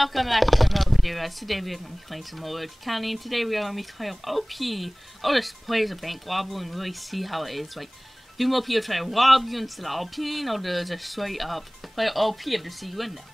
Welcome back to another video guys. Today we're going to be playing some more County and today we are going to be playing OP. I'll just play as a bank wobble and really see how it is. Like, do more people try to rob you instead of OP or just straight up play OP to see you in there.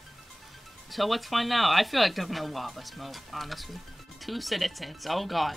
So let's find out. I feel like they're going to rob us more, honestly. Two citizens. Oh god.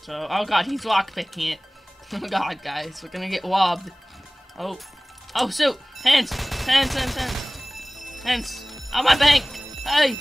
So, oh god, he's lockpicking it. Oh god, guys, we're gonna get robbed. Oh. Oh, shoot! Hands! Hands, hands, hands! Hands! On my bank! Hey!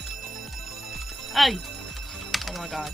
Hey! Oh my god.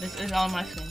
This is on my screen.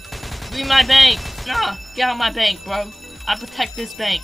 Leave my bank! Nah! Get out my bank, bro! I protect this bank.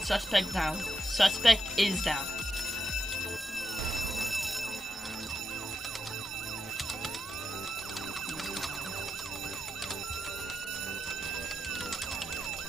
Suspect down. Suspect is down.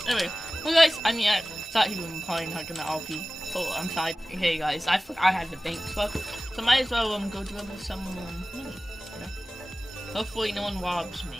Anyway, well guys, I mean, I thought he was probably not gonna RP. Oh, I'm sorry. Hey guys, I I had the bank spot, so might as well um, go dribble some um, money, you know? Hopefully no one robs me.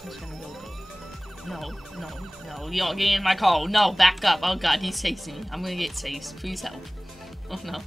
I'm just gonna go go. No, no, no, you don't get in my car. No, back up. Oh god, he's chasing me. I'm gonna get chased. Please help. Oh no.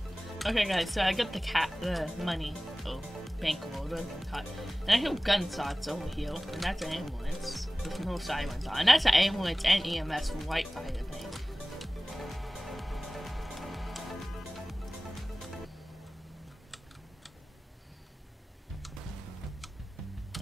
Okay guys, so I got the cat, the money. Oh, bankroll, the cut. And I hear gunshots over here, and that's an ambulance with no sirens on. And that's an ambulance and EMS right by the bank.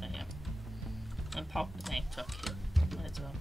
I am. I'm the bank truck here. As well.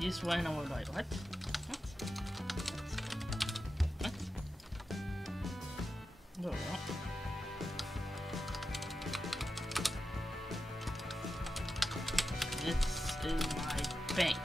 This one I would like, what? What? What? This is my bank.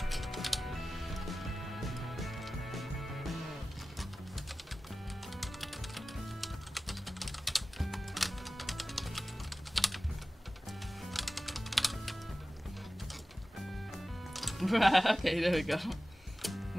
Bruh, okay, there we go.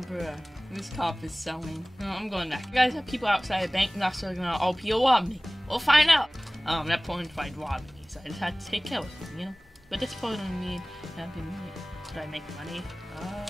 Bruh, this cop is selling. No, I'm going back. You guys have people outside the bank not so gonna all people rob me. We'll find out. Um, that point tried robbing me, so I just had to take care of him, you know? But this point on me, that didn't really, did I make money? Uh...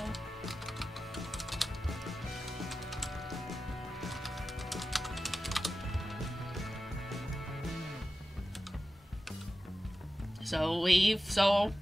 So leave, so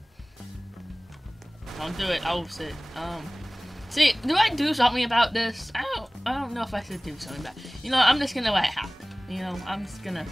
don't do it. Oh shit. Um, see, do I do something about this? I don't. I don't know if I should do something about. You know, I'm just gonna let it happen. You know, I'm just gonna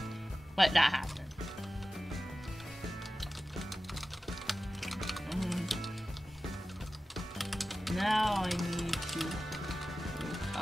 let that happen. Mm. Now I need to.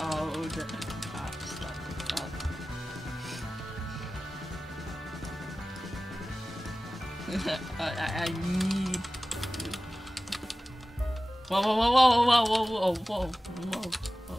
Oh, the top stuff. I, I need Whoa, whoa, whoa, whoa, whoa, whoa, whoa, whoa, whoa, whoa.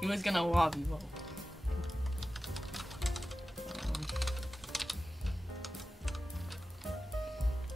He was gonna rob whoa.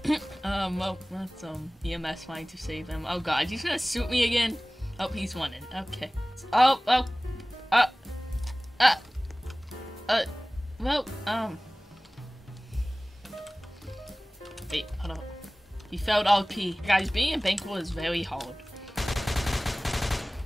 Um, um, well, that's, um, EMS trying to save him. Oh god, he's gonna shoot me again? Oh, he's winning. Okay. Oh, oh, uh, uh, uh, well, um. Wait, hold on. He failed LP. Guys, being in Banquo is very hard.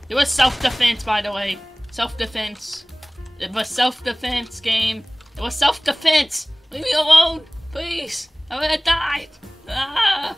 It was self-defense, by the way. Self-defense. It was self-defense game. It was self-defense. Leave me alone, please. I'm gonna die. Ah.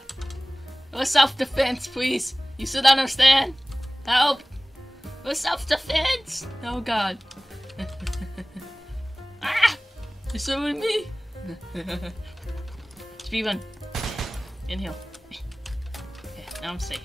It was self-defense, please. You should understand. Help. It was self-defense. Oh god. ah! You're suing me? Speedrun. Inhale. Okay, now I'm safe.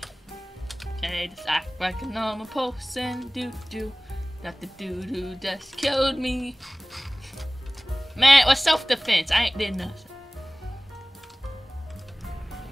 Okay, just act like a normal person. Do do. Got the doo doo just killed me. Man, it was self defense. I ain't did nothing.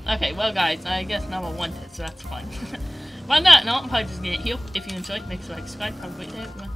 Okay, well guys, I guess now I want it, so that's fine. Why not? No, I'm probably just gonna heal. If you enjoyed, make sure you like subscribe. Have a great day, everyone.